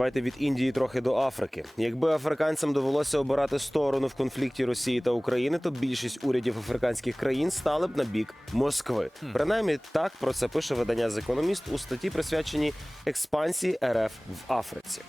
Давайте від Індії трохи до Африки. Якби африканцям довелося обирати сторону в конфлікті Росії та України, то більшість урядів африканських країн стали б на бік Москви. Принаймні так про це пише видання «The Economist» у статті, присвяченій експансії РФ в Африці.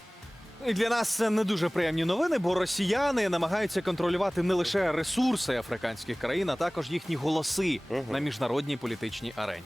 І Для нас це не дуже приємні новини, бо росіяни намагаються контролювати не лише ресурси африканських країн, а також їхні голоси на міжнародній політичній арені.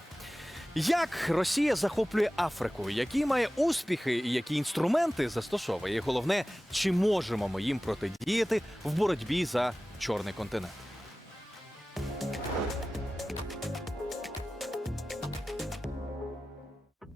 Як Росія захоплює Африку? Які має успіхи і які інструменти застосовує? І головне, чи можемо ми їм протидіяти в боротьбі за чорний континент?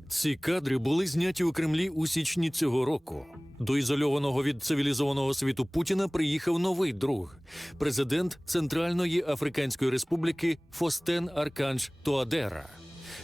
Ці кадри були зняті у Кремлі у січні цього року. До ізольованого від цивілізованого світу Путіна приїхав новий друг, президент Центральної Африканської Республіки Фостен Арканж Туадера.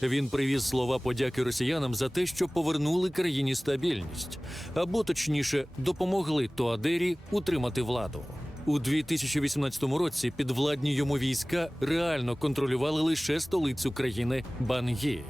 Він привіз слова подяки росіянам за те, що повернули країні стабільність, або точніше, допомогли Туадері утримати владу. У 2018 році підвладні йому війська реально контролювали лише столицю країни Бангі.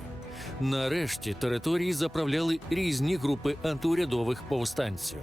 Нарешті території заправляли різні групи антиурядових повстанців.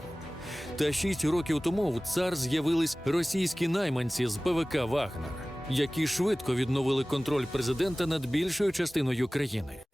Та шість років тому в цар з'явились російські найманці з ПВК Вагнер, які швидко відновили контроль президента над більшою частиною країни.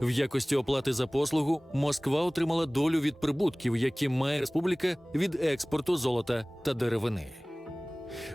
В якості оплати за послугу Москва отримала долю від прибутків, які має республіка від експорту золота та деревини.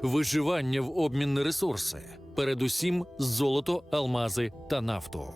Виживання в обмін на ресурси, передусім золото, алмази та нафту.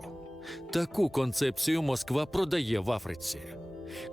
Таку концепцію Москва продає в Африці.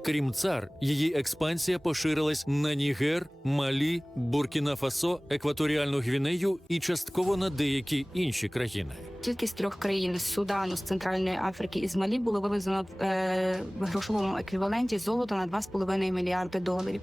Крім цар, її експансія поширилась на Нігер, Малі, Буркіна-Фасо, Екваторіальну Гвінею і частково на деякі інші країни. Тільки з трьох країн з Судану, з Центральної Африки і з Малі було вивезено е, в грошовому еквіваленті золото на 2,5 мільярди доларів.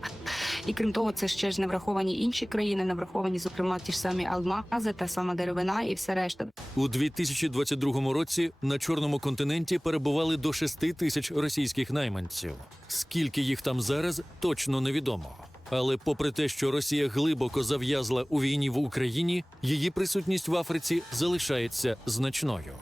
І крім того, це ще ж не враховані інші країни, не враховані, зокрема, ті ж самі алмази, та сама деревина і все решта. У 2022 році на чорному континенті перебували до 6 тисяч російських найманців. Скільки їх там зараз, точно невідомо. Але попри те, що Росія глибоко зав'язла у війні в Україні, її присутність в Африці залишається значною.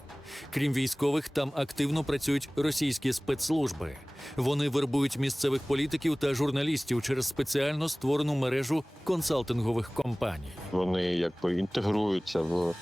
Крім військових, там активно працюють російські спецслужби. Вони вербують місцевих політиків та журналістів через спеціально створену мережу консалтингових компаній. Вони якби інтегруються в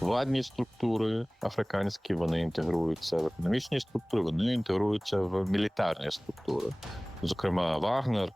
владні структури африканські, вони інтегруються в економічні структури, вони інтегруються в мілітарні структури. Зокрема, Вагнер,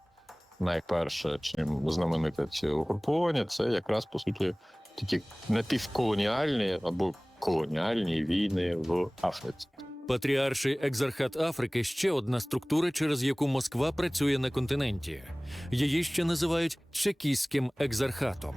найперше, чим знамените ці угруповання, це якраз по суті такі напівколоніальні або колоніальні війни в Африці. Патріарший екзархат Африки ще одна структура, через яку Москва працює на континенті. Її ще називають чекістським екзархатом.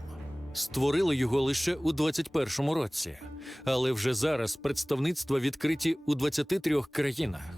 Створили його лише у 21-му році, але вже зараз представництва відкриті у 23 країнах.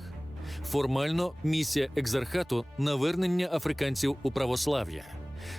Формально місія екзархату навернення африканців у православ'я.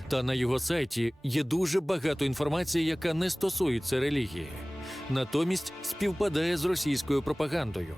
Та на його сайті є дуже багато інформації, яка не стосується релігії. Натомість співпадає з російською пропагандою.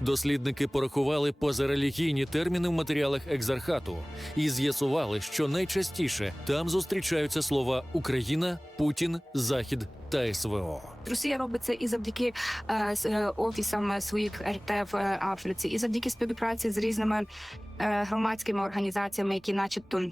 Дослідники порахували позарелігійні терміни в матеріалах екзархату і з'ясували, що найчастіше там зустрічаються слова Україна, Путін, Захід та СВО. Росія робить це і завдяки е, е, офісам своїх РТ в Африці, і завдяки співпраці з різними е, громадськими організаціями, які, начебто.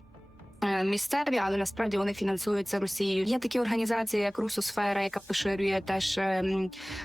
Е, Місцеві, але насправді вони фінансуються Росією. Є такі організації, як Русосфера, яка поширює теж е,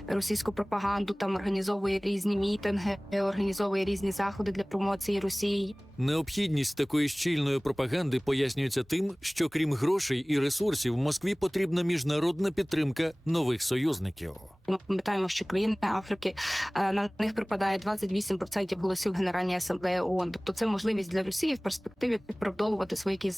російську пропаганду, там організовує різні мітинги, організовує різні заходи для промоції Росії. Необхідність такої щільної пропаганди пояснюється тим, що крім грошей і ресурсів, Москві потрібна міжнародна підтримка нових союзників. Ми пам'ятаємо, що країни Африки е, на них припадає 28% голосів Генеральної асамблеї ООН. Тобто це можливість для Росії в перспективі підправдовувати свої якісь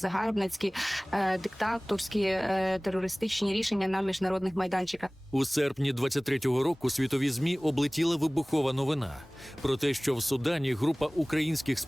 загарбницькі, е, диктаторські е, терористичні рішення на міжнародних майданчиках. У серпні 23-го року світові змі облетіла вибухова новина про те, що в Судані група українських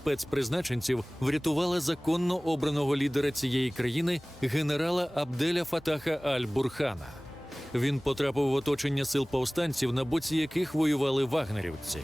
спецпризначенців врятувала законно обраного лідера цієї країни генерала Абделя Фатаха Аль-Бурхана. Він потрапив в оточення сил повстанців, на боці яких воювали вагнерівці.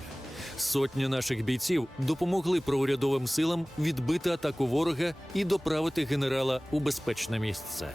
Сотні наших бійців допомогли проурядовим силам відбити атаку ворога і доправити генерала у безпечне місце.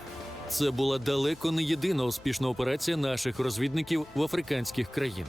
Це була далеко не єдина успішна операція наших розвідників в африканських країнах.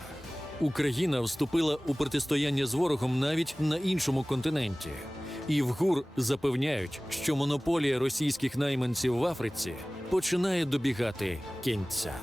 Україна вступила у протистояння з ворогом навіть на іншому континенті. І в ГУР запевняють, що монополія російських найманців в Африці починає добігати кінця.